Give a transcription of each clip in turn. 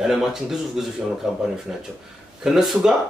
የዓለማችን ግዙፍ ግዙፍ የሆኑ company ዎች ናቸው። ከነሱ ጋር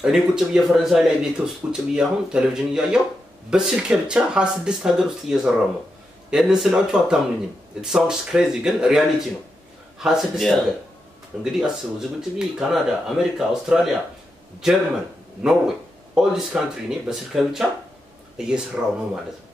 እኔ ቁጭ ብዬ ፈረንሳይ ላይ ቤት ውስጥ ቁጭ ብዬ አሁን ቴሌቪዥን እያየው በስልኬ ብቻ ሀያ ስድስት ሀገር ውስጥ እየሰራው ነው። ይህንን ስላችሁ አታምኑኝም። sounds crazy ግን reality ነው። ሀያ ስድስት. ሀገር እንግዲህ አስቡ። እዚህ ቁጭ ብዬ ካናዳ፣ አሜሪካ፣ አውስትራሊያ፣ ጀርመን፣ ኖርዌይ all this country እኔ በስልኬ ብቻ እየሰራው ነው ማለት ነው።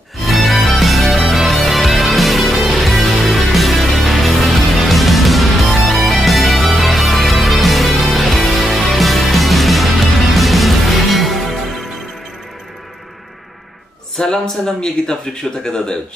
ሰላም ሰላም የጌቱ ፍሪክ ሾው ተከታታዮች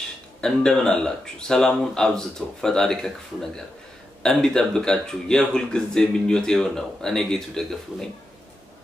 እንደምን አላችሁ? ሰላሙን አብዝቶ ፈጣሪ ከክፉ ነገር እንዲጠብቃችሁ የሁልጊዜ ምኞት የሆነው እኔ ጌቱ ደገፉ ነኝ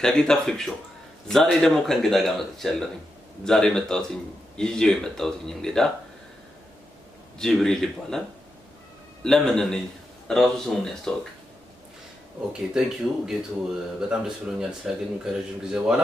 ከጌቱ ፍሪክ ሾው። ዛሬ ደግሞ ከእንግዳ ጋር መጥቻለሁኝ። ዛሬ የመጣሁትኝ ይዤው የመጣሁትኝ እንግዳ ጅብሪል ይባላል። ለምን እኔ ራሱ ስሙን ያስተዋውቅ። Okay thank you ጌቱ፣ በጣም ደስ ብሎኛል ስላገኘሁ ከረዥም ጊዜ በኋላ።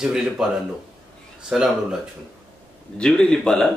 ጅብሪል እባላለሁ። ሰላም ለሁላችሁ። ጅብሪል ይባላል።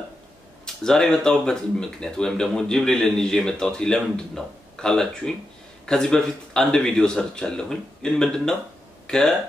ዛሬ የመጣሁበት ምክንያት ወይም ደግሞ ጅብሪልን ይዤ የመጣሁት ለምንድን ነው ካላችሁኝ ከዚህ በፊት አንድ ቪዲዮ ሰርቻለሁኝ። ግን ምንድን ነው ከስደት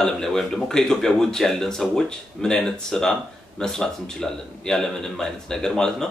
ዓለም ላይ ወይም ደግሞ ከኢትዮጵያ ውጭ ያለን ሰዎች ምን አይነት ስራን መስራት እንችላለን ያለምንም አይነት ነገር ማለት ነው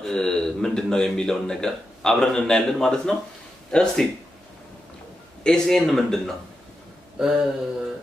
ምንድን ነው የሚለውን ነገር አብረን እናያለን ማለት ነው። እስቲ ACN ምንድን ነው?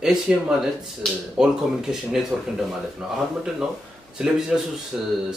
ACN ማለት all communication network እንደማለት ነው። አሁን ምንድን ነው ስለ ቢዝነሱ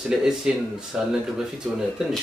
ስለ ACN ሳልነግር በፊት የሆነ ትንሽ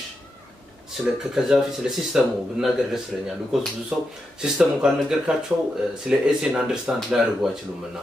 ከዛ በፊት ስለ system ኡ ብናገር ደስ ይለኛል። because ብዙ ሰው system ኡ ካልነገርካቸው ስለ ACN understand ላያደርጉ አይችሉም እና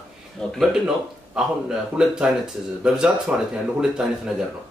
ምንድን ነው አሁን ሁለት አይነት በብዛት ማለት ነው ያለው ሁለት አይነት ነገር ነው።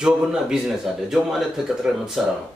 job እና ቢዝነስ አለ። job ማለት ተቀጥረህ የምትሰራ ነው።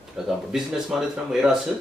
ቢዝነስ ማለት ደግሞ የራስህ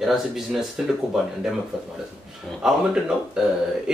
የራስህ ቢዝነስ ትልቅ ኩባንያ እንደመክፈት ማለት ነው። አሁን ምንድን ነው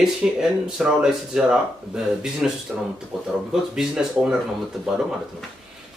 ACN ስራው ላይ ስትዘራ በቢዝነስ ውስጥ ነው የምትቆጠረው። because business owner ነው የምትባለው ማለት ነው።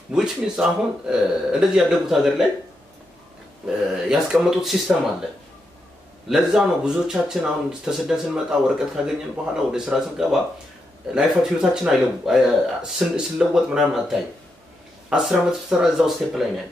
which means አሁን እንደዚህ ያደጉት ሀገር ላይ ያስቀመጡት system አለ። ለዛ ነው ብዙዎቻችን አሁን ተሰደን ስንመጣ ወረቀት ካገኘን በኋላ ወደ ስራ ስንገባ ላይፋችን ህይወታችን ስለወጥ ምናምን አታይም። አስር ዓመት ብትሰራ እዛው step ላይ ነው ያለ።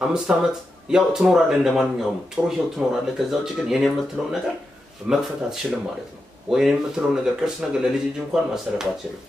አምስት ዓመት ያው ትኖራለህ፣ እንደ ማንኛውም ጥሩ ህይወት ትኖራለህ። ከዛ ውጭ ግን የኔ የምትለውን ነገር መክፈት አትችልም ማለት ነው። ወይ የኔ የምትለውን ነገር ቅርስ ነገር ለልጅ ልጅ እንኳን ማትረፍ አትችልም።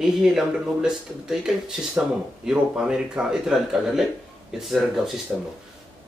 ይሄ ለምንድን ነው ብለህ ስትጠይቀኝ system ኡ ነው። Europe፣ አሜሪካ፣ የትላልቅ ሀገር ላይ የተዘረጋው system ነው።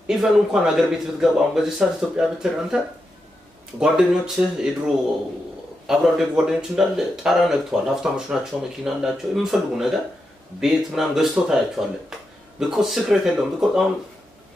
even እንኳን ሀገር ቤት ብትገባ አሁን በዚህ ሰዓት ኢትዮጵያ ብትል አንተ ጓደኞችህ የድሮ አብሮ አደግ ጓደኞች እንዳለ ጣራ ነክተዋል። ሀብታሞች ናቸው፣ መኪና አላቸው፣ የሚፈልጉት ነገር ቤት ምናምን ገዝቶ ታያቸዋለን። because secret የለውም። because አሁን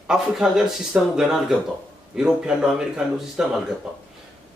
አፍሪካ ሀገር system ኡ ገና አልገባም። Europe ያለው አሜሪካ ያለው system አልገባም።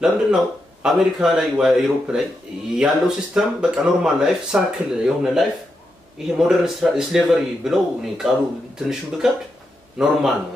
ለምንድን ነው አሜሪካ ላይ Europe ላይ ያለው system በቃ normal life circle የሆነ life ይሄ modern slavery ብለው ቃሉ ትንሽም ቢከብድ normal ነው።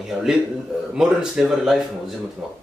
modern slavery life ነው እዚህ የምትኖረው።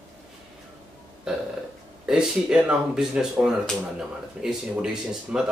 ACN አሁን business owner ትሆናለህ ማለት ነው። ACN ወደ ACN ስትመጣ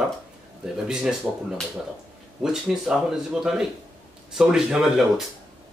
በቢዝነስ በኩል ነው የምትመጣው። which means አሁን እዚህ ቦታ ላይ ሰው ልጅ ለመለወጥ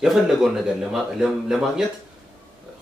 የፈለገውን ነገር ለማግኘት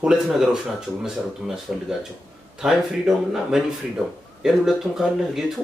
ሁለት ነገሮች ናቸው በመሰረቱ የሚያስፈልጋቸው time freedom እና money freedom። ይህን ሁለቱን ካለህ ጌቱ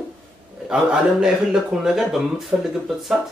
ዓለም ላይ የፈለግከውን ነገር በምትፈልግበት ሰዓት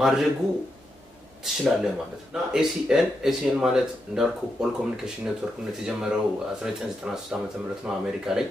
ማድረግ ትችላለህ ማለት ነው። እና ACN ACN ማለት እንዳልኩ all communication network የተጀመረው 1993 ዓ ም ነው አሜሪካ ላይ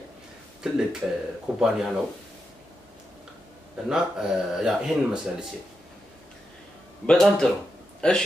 ትልቅ ኩባንያ ነው እና ይሄን ይመስላል በጣም ጥሩ። እሺ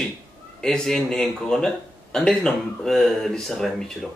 ACN ይሄን ከሆነ እንዴት ነው ሊሰራ የሚችለው?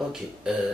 okay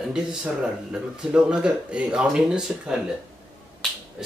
እንዴት ይሰራል ለምትለው ነገር አሁን ይህንን ስልክ አለ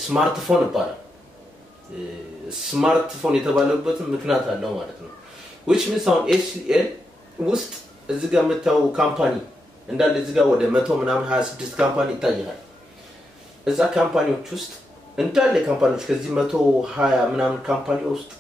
ስማርትፎን ይባላል። ስማርትፎን የተባለበትን ምክንያት አለው ማለት ነው። which means አሁን ACN ውስጥ እዚህ ጋር የምታየው company እንዳለ እዚህ ጋር ወደ መቶ ምናምን 26 company ይታይሃል። እዛ company ዎች ውስጥ እንዳለ company ዎች ከዚህ መቶ ሀያ ምናምን company ውስጥ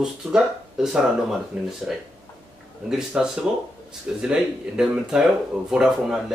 ውስጡ ጋር እሰራለሁ ማለት ነው ስራዬ። እንግዲህ ስታስበው እዚህ ላይ እንደምታየው ቮዳፎን አለ፣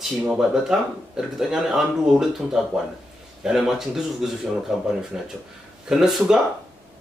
T-Mobile በጣም እርግጠኛ ነኝ አንዱ ሁለቱን ታውቋለህ። የዓለማችን ግዙፍ ግዙፍ የሆኑ company ዎች ናቸው። ከነሱ ጋር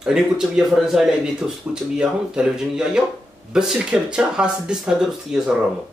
እኔ ቁጭ ብዬ ፈረንሳይ ላይ ቤት ውስጥ ቁጭ ብዬ አሁን ቴሌቪዥን እያየው በስልኬ ብቻ ሀያ ስድስት ሀገር ውስጥ እየሰራው ነው።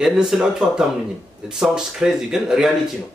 ይህንን ስላችሁ አታምኑኝም። sounds crazy ግን reality ነው።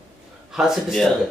ሀያ ስድስት Yeah. ሀገር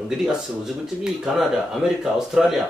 እንግዲህ አስቡ። እዚህ ቁጭ ብዬ ካናዳ፣ አሜሪካ፣ አውስትራሊያ፣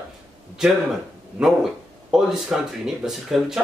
ጀርመን፣ ኖርዌይ all this country እኔ በስልኬ ብቻ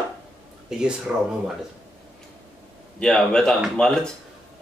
እየሰራው ነው ማለት ነው። yeah በጣም ማለት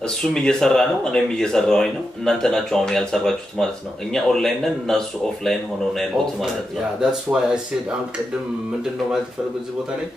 እሱም እየሰራ ነው እኔም እየሰራሁኝ ነው። እናንተ ናቸው አሁን ያልሰራችሁት ማለት ነው። እኛ ኦንላይን ነን እና እሱ offline ሆነው ነው ያሉት ማለት ነው። that's why I said አሁን ቅድም ምንድን ነው ማለት የፈለጉት እዚህ ቦታ ላይ?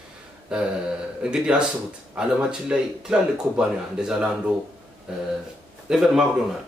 እንግዲህ አስቡት አለማችን ላይ ትላልቅ ኩባንያ እንደ Zalando even McDonald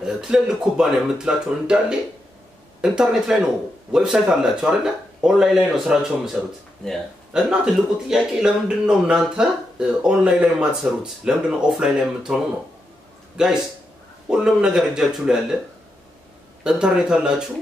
እ፣ ትልልቅ ኩባንያ የምትላቸው እንዳለ ኢንተርኔት ላይ ነው website አላቸው አይደለ ኦንላይን ላይ ነው ስራቸው የሚሰሩት? yeah። እና ትልቁ ጥያቄ ለምንድን ነው እናንተ ኦንላይን ላይ የማትሰሩት? ለምንድን ነው offline ላይ የምትሆኑ ነው? guys ሁሉም ነገር እጃችሁ ላይ አለ። ኢንተርኔት አላችሁ።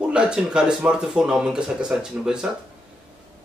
ሁላችን ካለ ስማርትፎን አሁን መንቀሳቀሳችን በዚህ ሰዓት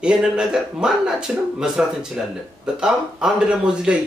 ይህንን ነገር ማናችንም መስራት እንችላለን። በጣም አንድ ደግሞ እዚህ ላይ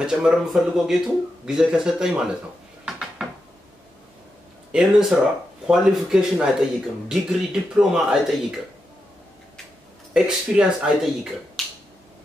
መጨመር የምፈልገው ጌቱ ጊዜ ከሰጠኝ ማለት ነው ይህንን ስራ qualification አይጠይቅም ዲግሪ ዲፕሎማ አይጠይቅም experience አይጠይቅም።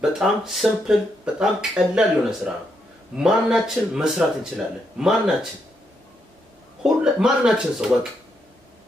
በጣም simple በጣም ቀላል የሆነ ስራ ነው። ማናችን መስራት እንችላለን? ማናችን? ማናችን ሰው በቃ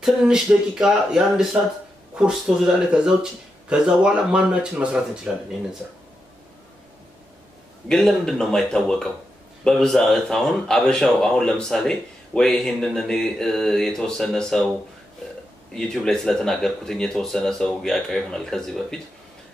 ትንሽ ደቂቃ የአንድ ሰዓት ኮርስ ትወስዳለህ ከዛ ውጭ ከዛ በኋላ ማናችን መስራት እንችላለን ይህንን ስራ። ግን ለምንድን ነው የማይታወቀው በብዛት አሁን አበሻው አሁን ለምሳሌ ወይ ይህንን እኔ የተወሰነ ሰው YouTube ላይ ስለተናገርኩትኝ የተወሰነ ሰው ያውቀው ይሆናል ከዚህ በፊት።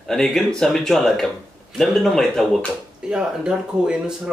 እኔ ግን ሰምቼው አላውቅም። ለምንድን ነው የማይታወቀው? yeah እንዳልከው ይህንን ስራ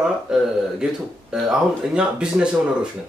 ጌቱ አሁን እኛ business owner ኦች ነን።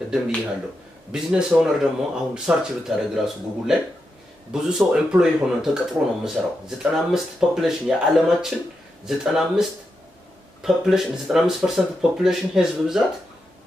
ቅድም ብያለሁ። business owner ደግሞ አሁን search ብታደርግ ራሱ ጉጉል ላይ ብዙ ሰው employee ሆኖ ተቀጥሮ ነው የምሰራው። 95 population የዓለማችን 95 population 95 percent population ህዝብ ብዛት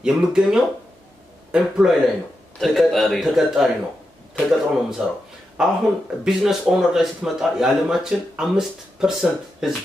የሚገኘው employee ላይ ነው. ተቀጣሪ ነው። ተቀጥሮ ነው የምሰራው። አሁን business owner ላይ ስትመጣ የዓለማችን አምስት percent ህዝብ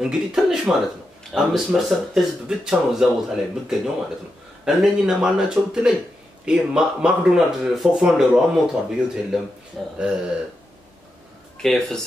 እንግዲህ ትንሽ ማለት ነው። አምስት percent ህዝብ ብቻ ነው እዛ ቦታ ላይ የሚገኘው ማለት ነው። እነኚህ እነማን ናቸው ብትለኝ ይህ McDonald fo- founder ኡ አሁን ሞቷል። በህይወት የለም። ኬኤፍሲ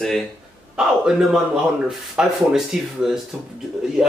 አው እነማን ነው አሁን አይፎን ስቲቭ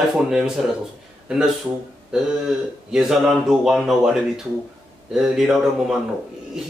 አይፎን የመሰረተው? ሰው እነሱ የዛላንዶ ዋናው ባለቤቱ ሌላው ደግሞ ማን ነው? ይሄ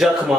ጃክማ።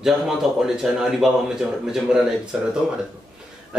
ጃክማን ታውቋለች ቻይና አሊባባ መጀመ- መጀመሪያ ላይ የተሰረተው ማለት ነው።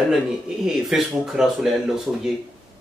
እነኚህ ይሄ ፌስቡክ ራሱ ላይ ያለው ሰውዬ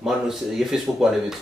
ማን ነው? ስ- የፌስቡክ ባለቤቱ?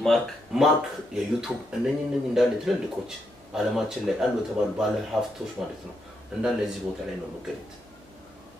ማርክ። ማርክ የዩቱብ እነኚህ እነኚህ እንዳለ ትልልቆች አለማችን ላይ አሉ የተባሉ ባለ ሀብቶች ማለት ነው። እንዳለ እዚህ ቦታ ላይ ነው የሚገኙት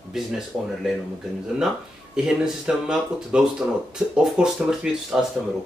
business owner ላይ ነው የሚገኙት እና ይሄንን system የማያውቁት በውስጥ ነው። of course ትምህርት ቤት ውስጥ አስተምሩ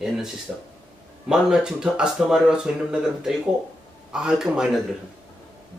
ይህንን system። ማናችም ተ- አስተማሪ ራሱ ይህንም ነገር ብጠይቆ አቅም አይነግርህም።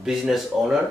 business owner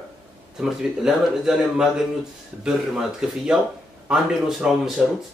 ትምህርት ቤት ለምን እዛ ላይ የማገኙት ብር ማለት ክፍያው አንዴ ነው ስራው የሚሰሩት።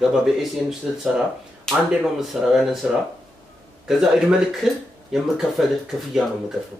ገባ? በ ACN ስትሰራ አንዴ ነው የምትሰራው ያንን ስራ። ከዛ እድሜ የምከፈልህ ክፍያ ነው የምከፍለው.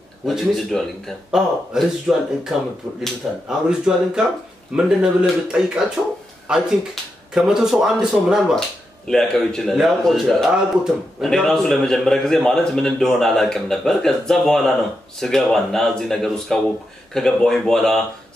residual income ይሉታል። አሁን residual income ምንድነው ብለህ ብትጠይቃቸው I think ከመቶ ሰው አንድ ሰው ምናልባት ሊያውቀው ይችላል። ሊያውቀው ይችላል። አያውቁትም። እኔ ራሱ ለመጀመሪያ ጊዜ ማለት ምን እንደሆነ አላውቅም ነበር። ከዛ በኋላ ነው ስገባና እዚህ ነገር ውስጥ ካወቅኩ ከገባሁኝ በኋላ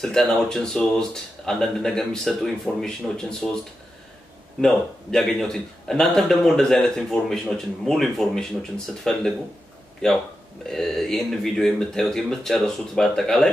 ስልጠናዎችን ስወስድ አንዳንድ ነገር የሚሰጡ information ኦችን ስወስድ ነው ያገኘሁትኝ። እናንተም ደግሞ እንደዚህ አይነት information ኦችን ሙሉ information ኦችን ስትፈልጉ ያው ይህን ቪዲዮ የምታዩት የምትጨርሱት በአጠቃላይ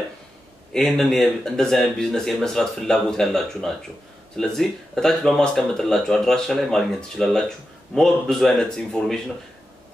ይህንን እንደዚህ አይነት ቢዝነስ የመስራት ፍላጎት ያላችሁ ናቸው። ስለዚህ እታች በማስቀምጥላችሁ አድራሻ ላይ ማግኘት ትችላላችሁ። more ብዙ አይነት information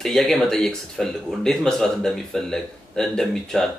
ጥያቄ መጠየቅ ስትፈልጉ እንዴት መስራት እንደሚፈለግ እንደሚቻል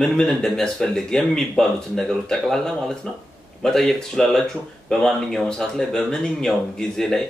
ምን ምን እንደሚያስፈልግ የሚባሉትን ነገሮች ጠቅላላ ማለት ነው መጠየቅ ትችላላችሁ። በማንኛውም ሰዓት ላይ በማንኛውም ጊዜ ላይ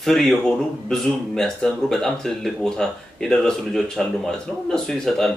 free የሆኑ ብዙ የሚያስተምሩ በጣም ትልልቅ ቦታ የደረሱ ልጆች አሉ ማለት ነው። እነሱ ይሰጣሉ።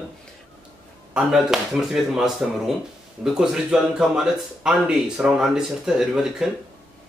አናውቅም። ትምህርት ቤት ማስተምሩም because residual income ማለት አንዴ ስራውን አንዴ ሰርተህ እድሜ ልክን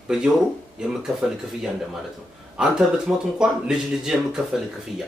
በየወሩ የምከፈል ክፍያ እንደማለት ነው። አንተ ብትሞት እንኳን ልጅ ልጅ የምከፈል ክፍያ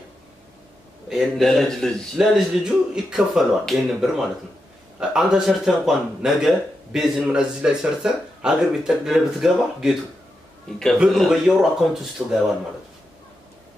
ይሄን ለልጅ ልጅ ለልጅ ልጁ ይከፈለዋል ይህንን ብር ማለት ነው። አንተ ሰርተህ እንኳን ነገ ቤዝን እዚህ ላይ ሰርተህ ሀገር ቤት ጠቅልለህ ብትገባ ጌቱ ብሩ በየወሩ አካውንት ውስጥ ይገባል ማለት ነው።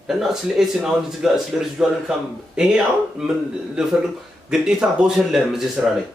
እና ስለ ኤስን አሁን ስለ ሪጅዋል ኢንካም ይሄ አሁን ምን ልፈልግ? ግዴታ ቦስ የለህም እዚህ ስራ ላይ።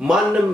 ማንም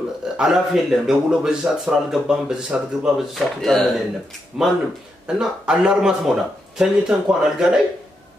አላፊ የለም። ደውሎ በዚህ ሰዓት ስራ አልገባም በዚህ ሰዓት ግባ በዚህ ሰዓት ውጣ የለም። ማንም እና አላርማት ሞላ። ተኝተህ እንኳን አልጋ ላይ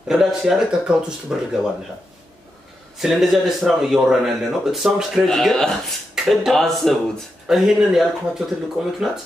ሪላክስ ያደረግ አካውንት ውስጥ ብር ይገባልሃል። ስለ እንደዚህ አይነት ስራ ነው እያወራን ያለ ነው sound crazy ግን ቅድም አስቡት ይህንን ያልኳቸው ትልቁ ምክንያት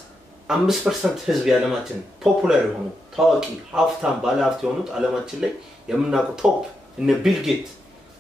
አምስት percent ህዝብ የዓለማችን popular የሆኑ ታዋቂ ሀብታም ባለሀብት የሆኑት ዓለማችን ላይ የምናውቀው top እነ ቢል ጌት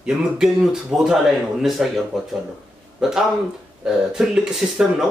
የሚገኙት ቦታ ላይ ነው እንስራ እያልኳቸዋለሁ። በጣም ትልቅ system ነው።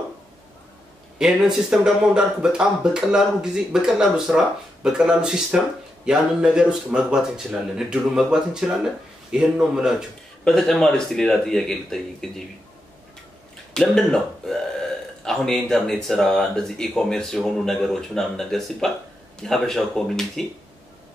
ይህንን system ደግሞ እንዳልኩ በጣም በቀላሉ ጊዜ በቀላሉ ስራ በቀላሉ system ያንን ነገር ውስጥ መግባት እንችላለን፣ እድሉን መግባት እንችላለን። ይህን ነው የምላቸው። በተጨማሪ እስቲ ሌላ ጥያቄ ልጠይቅ ጂቢ፣ ለምንድን ነው አሁን የኢንተርኔት ስራ እንደዚህ e-commerce የሆኑ ነገሮች ምናምን ነገር ሲባል የሀበሻው community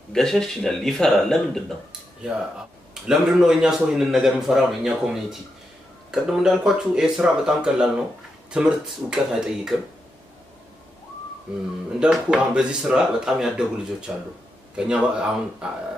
ገሸሽ ይላል፣ ይፈራል። ለምንድን ነው? ለምንድን ነው እኛ ሰው ይህንን ነገር የምፈራው ነው? እኛ community ቅድም እንዳልኳችሁ ይህ ስራ በጣም ቀላል ነው። ትምህርት እውቀት አይጠይቅም። እንዳልኩ አሁን በዚህ ስራ በጣም ያደጉ ልጆች አሉ። ከኛ አሁን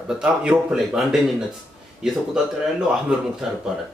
በጣም Europe ላይ በአንደኝነት እየተቆጣጠረ ያለው አህመድ ሙክታር ይባላል።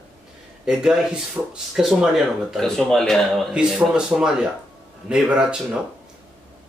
guy ከሶማሊያ ነው መጣ። ከሶማሊያ he's from Somalia neighbor ኣችን ነው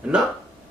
እና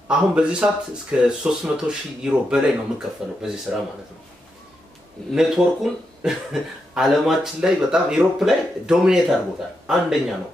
አሁን በዚህ ሰዓት እስከ 300 ሺህ ዩሮ በላይ ነው የምከፈለው በዚህ ስራ ማለት ነው። ኔትወርኩን አለማችን ላይ በጣም Europe ላይ dominate አድርጎታል። አንደኛ ነው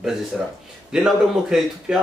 በዚህ ስራ። ሌላው ደግሞ ከኢትዮጵያ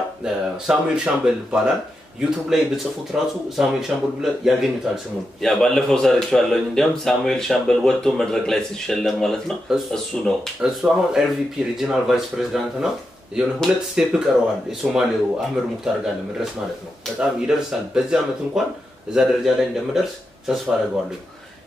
ሳሙኤል ሻምበል ይባላል። ዩቱብ ላይ ብጽፉት ራሱ ሳሙኤል ሻምበል ብለ ያገኙታል ስሙን። yeah ባለፈው ሰርቼዋለሁኝ። እንዲያውም ሳሙኤል ሻምበል ወጥቶ መድረክ ላይ ሲሸለም ማለት ነው እሱ ነው። እሱ አሁን RVP regional vice president ነው። የሆነ ሁለት step ቀረዋል የሶማሌው አህመድ ሙክታር ጋር ለመድረስ ማለት ነው። በጣም ይደርሳል። በዚህ ዓመት እንኳን እዛ ደረጃ ላይ እንደምደርስ ተስፋ አደርገዋለሁ።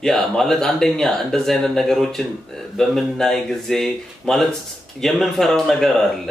ያ ማለት አንደኛ እንደዚህ አይነት ነገሮችን በምናይ ጊዜ ማለት የምንፈራው ነገር አለ።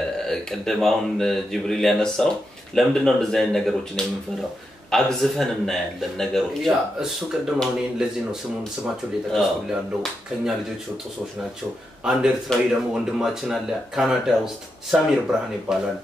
ቅድም አሁን ጅብሪል ያነሳው ለምንድን ነው እንደዚህ አይነት ነገሮችን የምንፈራው? አግዝፈን እናያለን ነገሮች። ያ እሱ ቅድም አሁን ይህን ለዚህ ነው ስሙን ስማቸውን ሊጠቀስኩልህ ያለው ከኛ ልጆች የወጡ ሰዎች ናቸው። አንድ ኤርትራዊ ደግሞ ወንድማችን አለ ካናዳ ውስጥ ሳሚር ብርሃን ይባላል።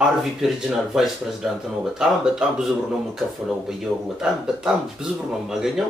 RVP regional vice president ነው። በጣም በጣም ብዙ ብር ነው የምከፍለው በየወሩ በጣም በጣም ብዙ ብር ነው የማገኘው።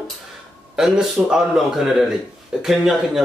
እነሱ አሉ አሁን ካናዳ ላይ ከኛ ከኛ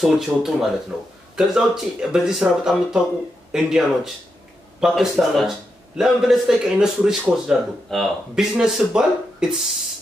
ሰዎች የወጡ ማለት ነው። ከዛ ውጭ በዚህ ስራ በጣም የምታውቁ ኢንዲያኖች፣ ፓኪስታኖች ለምን ብለህ ስጠይቀኝ? እነሱ risk ወስዳሉ። ቢዝነስ ሲባል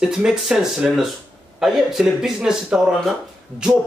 it make sense ስለነሱ። አየህ ስለ ቢዝነስ ስታወራና job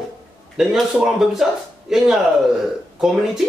ለእኛ ሰው አሁን በብዛት የኛ community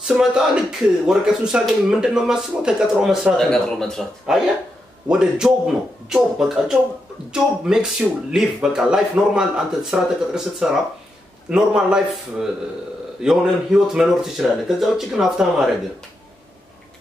ስመጣ ልክ ወረቀቱን ሳገኝ ምንድን ነው የማስበው? ተቀጥሮ መስራት ተቀጥሮ መስራት። አየህ ወደ job ነው። job በቃ job job makes you live በቃ life normal አንተ ስራ ተቀጥረ ስትሰራ normal life የሆነን ህይወት መኖር ትችላለህ። ከዛ ውጭ ግን ሀብታም ማድረግ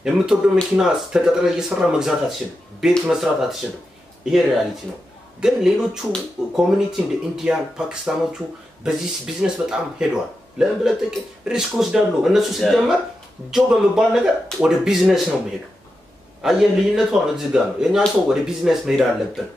የምትወደው መኪና ተቀጥረ እየሰራ መግዛት አትችልም። ቤት መስራት አትችልም። ይሄ reality ነው። ግን ሌሎቹ community እንደ ኢንዲያን ፓኪስታኖቹ በዚህ ቢዝነስ በጣም ሄደዋል። ለምን ብለህ ጥቂት risk ወስዳሉ። እነሱ ሲጀመር job በሚባል ነገር ወደ ቢዝነስ ነው የሚሄዱ። አየህ ልዩነቱ አሁን እዚህ ጋር ነው። የእኛ ሰው ወደ ቢዝነስ መሄድ አለብን።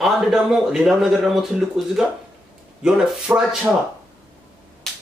አንድ ደግሞ ሌላው ነገር ደግሞ ትልቁ እዚህ ጋር የሆነ ፍራቻ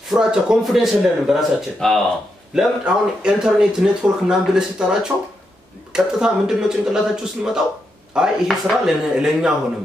ፍራቻ confidence የለንም በራሳችን ለምን አሁን ኢንተርኔት ኔትወርክ ምናምን ብለህ ሲጠራቸው ቀጥታ ምንድን ነው ጭንቅላታቸው ውስጥ የሚመጣው አይ ይሄ ስራ ለእኛ አሁንም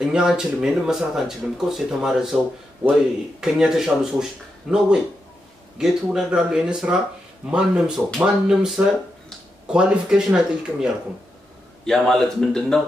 እኛ አንችልም ይህንም መስራት አንችልም because የተማረ ሰው ወይ ከኛ የተሻሉ ሰዎች ነው ወይ። ጌቱ ነግራለሁ ይህን ስራ ማንም ሰው ማንም ሰው qualification አይጠይቅም እያልኩ ነው። yeah ማለት ምንድን ነው?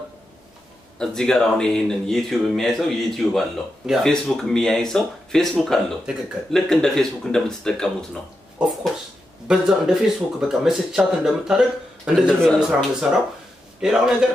እዚህ ጋር አሁን ይሄንን ዩቲዩብ የሚያይ ሰው ዩቲዩብ አለው። ፌስቡክ የሚያይ ሰው ፌስቡክ አለው። ትክክል። ልክ እንደ ፌስቡክ እንደምትጠቀሙት ነው of course በዛ እንደ ፌስቡክ በቃ message chat እንደምታደርግ እንደዚህ ነው ስራ የምንሰራው ሌላው ነገር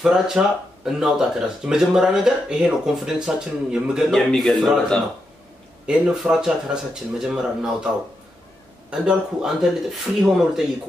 ፍራቻ እናውጣ ከራሳችን። መጀመሪያ ነገር ይሄ ነው confidence ኣችንን የሚገለው ፍርሃት ነው። ይህን ፍራቻ ከራሳችን መጀመሪያ እናውጣው። እንዳልኩ አንተ free ሆነው ልጠይቁ።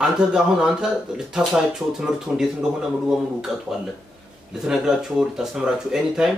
አንተ ጋር አሁን አንተ ልታሳያቸው ትምህርቱ እንዴት እንደሆነ ሙሉ በሙሉ እውቀቱ አለ። ልትነግራቸው ልታስተምራቸው anytime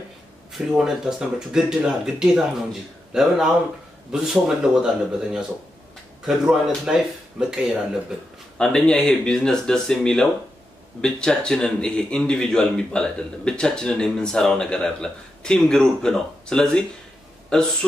free ሆነ ልታስተምራቸው ግድ ልሃል ግዴታህ ነው እንጂ። ለምን አሁን ብዙ ሰው መለወጥ አለበት። እኛ ሰው ከድሮ አይነት life መቀየር አለብን። አንደኛ ይሄ ቢዝነስ ደስ የሚለው ብቻችንን ይሄ individual የሚባል አይደለም። ብቻችንን የምንሰራው ነገር አይደለም። team group ነው። ስለዚህ እሱ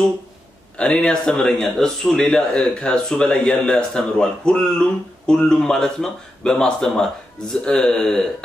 እኔን ያስተምረኛል እሱ ሌላ ከእሱ በላይ ያለው ያስተምረዋል። ሁሉም ሁሉም ማለት ነው በማስተማር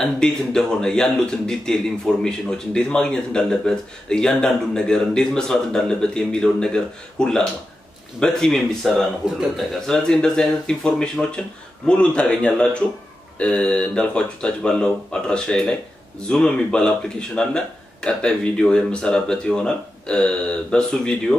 እንዴት እንደሆነ ያሉትን detail information ኖች እንዴት ማግኘት እንዳለበት እያንዳንዱን ነገር እንዴት መስራት እንዳለበት የሚለውን ነገር ሁላ ነው። በ team የሚሰራ ነው ሁሉም ትክክል። ነገር። ስለዚህ እንደዚህ አይነት information ኖችን ሙሉን ታገኛላችሁ። እንዳልኳችሁ ታች ባለው አድራሻዬ ላይ ዙም የሚባል application አለ። ቀጣይ ቪዲዮ የምሰራበት ይሆናል። በሱ ቪዲዮ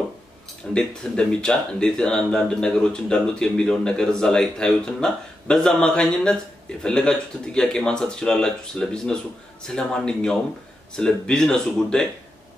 እንዴት እንደሚጫን እንዴት አንዳንድ ነገሮች እንዳሉት የሚለውን ነገር እዛ ላይ ታዩትና በዛ አማካኝነት የፈለጋችሁትን ጥያቄ ማንሳት ትችላላችሁ። ስለ ቢዝነሱ፣ ስለ ማንኛውም ስለ ቢዝነሱ ጉዳይ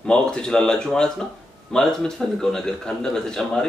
ማወቅ ትችላላችሁ ማለት ነው። ማለት የምትፈልገው ነገር ካለ በተጨማሪ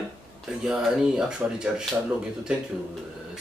እኔ actually ጨርሻለሁ። ጌቱ thank you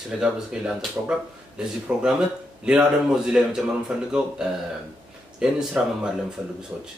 ስለጋበዝከኝ ለአንተ ፕሮግራም ለዚህ ፕሮግራም። ሌላ ደግሞ እዚህ ላይ መጨመር የምፈልገው ይህንን ስራ መማር ለሚፈልጉ ሰዎች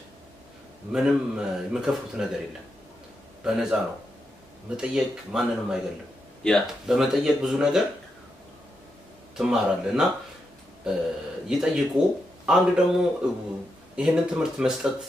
ምንም የምከፍሉት ነገር የለም፣ በነፃ ነው። መጠየቅ ማንንም አይገልም። ያ በመጠየቅ ብዙ ነገር ትማራለህ እና ይጠይቁ። አንድ ደግሞ ይህንን ትምህርት መስጠት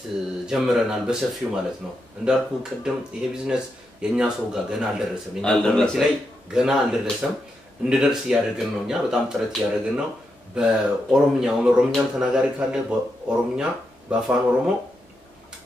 ጀምረናል በሰፊው ማለት ነው። እንዳልኩ ቅድም ይሄ ቢዝነስ የእኛ ሰው ጋር ገና አልደረሰም፣ የእኛ አልደረሰም። community ላይ ገና አልደረሰም። እንድደርስ እያደረግን ነው። እኛ በጣም ጥረት እያደረግን ነው። በኦሮምኛ ኦሮምኛም ተናጋሪ ካለ በኦሮምኛ በአፋን ኦሮሞ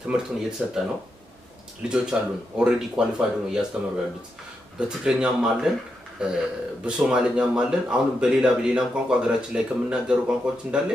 ትምህርቱን እየተሰጠ ነው። ልጆች አሉን already qualified ነው እያስተማሩ ያሉት። በትግረኛም አለን እ፣ በሶማሌኛም አለን። አሁን በሌላ በሌላም ቋንቋ ሀገራችን ላይ ከሚነገሩ ቋንቋዎች እንዳለ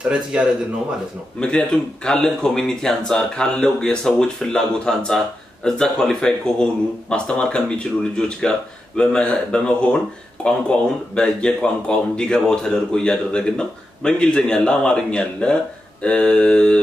ጥረት እያደረግን ነው ማለት ነው። ምክንያቱም ካለን community አንጻር ካለው የሰዎች ፍላጎት አንጻር እዛ qualified ከሆኑ ማስተማር ከሚችሉ ልጆች ጋር በመ- በመሆን ቋንቋውን በየቋንቋው እንዲገባው ተደርጎ እያደረግን ነው። በእንግሊዝኛ አለ፣ አማርኛ አለ፣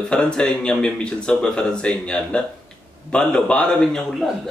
ፈረንሳይኛም የሚችል ሰው በፈረንሳይኛ አለ፣ ባለው በአረበኛ ሁላ አለ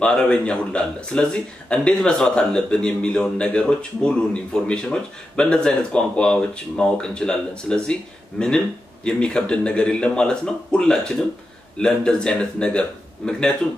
በአረበኛ ሁላ አለ። ስለዚህ እንዴት መስራት አለብን የሚለውን ነገሮች ሙሉን information ኦች በእንደዚህ አይነት ቋንቋዎች ማወቅ እንችላለን። ስለዚህ ምንም የሚከብድን ነገር የለም ማለት ነው። ሁላችንም ለእንደዚህ አይነት ነገር ምክንያቱም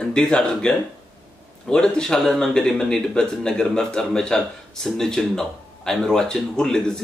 እንዴት አድርገን ወደ ተሻለ መንገድ የምንሄድበትን ነገር መፍጠር መቻል ስንችል ነው አይምሯችን ሁል ጊዜ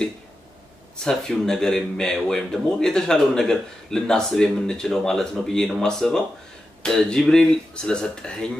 ሰፊውን ነገር የሚያየው ወይም ደግሞ የተሻለውን ነገር ልናስብ የምንችለው ማለት ነው ብዬ ነው የማስበው። እ፣ ጂብሪል ስለሰጠኸኝ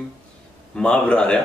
ማብራሪያ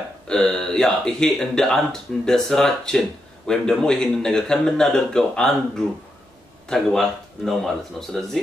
ያ ይሄ እንደ አንድ እንደ ስራችን ወይም ደግሞ ይሄንን ነገር ከምናደርገው አንዱ ተግባር ነው ማለት ነው። ስለዚህ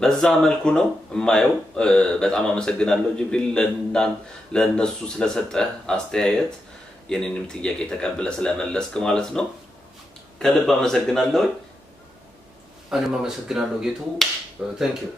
በዛ መልኩ ነው የማየው። በጣም አመሰግናለሁ ጅብሪል ለእነሱ ስለሰጠህ አስተያየት የኔንም ጥያቄ ተቀብለ ስለመለስክ ማለት ነው። ከልብ አመሰግናለሁ። እኔም አመሰግናለሁ ጌቱ Thank you።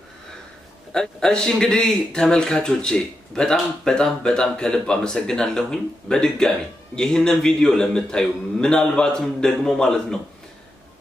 እሺ እንግዲህ ተመልካቾቼ በጣም በጣም በጣም ከልብ አመሰግናለሁኝ። በድጋሚ ይህንን ቪዲዮ ለምታዩ ምናልባትም ደግሞ ማለት ነው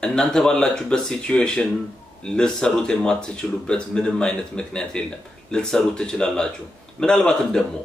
እናንተ ባላችሁበት situation ልትሰሩት የማትችሉበት ምንም አይነት ምክንያት የለም። ልትሰሩት ትችላላችሁ። ምናልባትም ደግሞ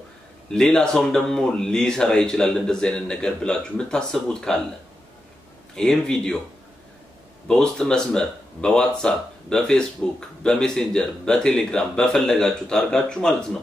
ሌላ ሰውም ደግሞ ሊሰራ ይችላል እንደዚህ አይነት ነገር ብላችሁ የምታስቡት ካለ ይህም ቪዲዮ በውስጥ መስመር በዋትሳፕ በፌስቡክ በሜሴንጀር በቴሌግራም በፈለጋችሁት አድርጋችሁ ማለት ነው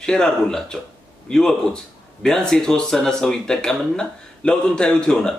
share አድርጉላቸው። ይወቁት። ቢያንስ የተወሰነ ሰው ይጠቀምና ለውጡን ታዩት ይሆናል።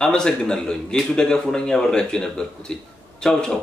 አመሰግናለሁኝ። ጌቱ ደገፉ ነኝ። አብሬያችሁ የነበርኩት ቻው ቻው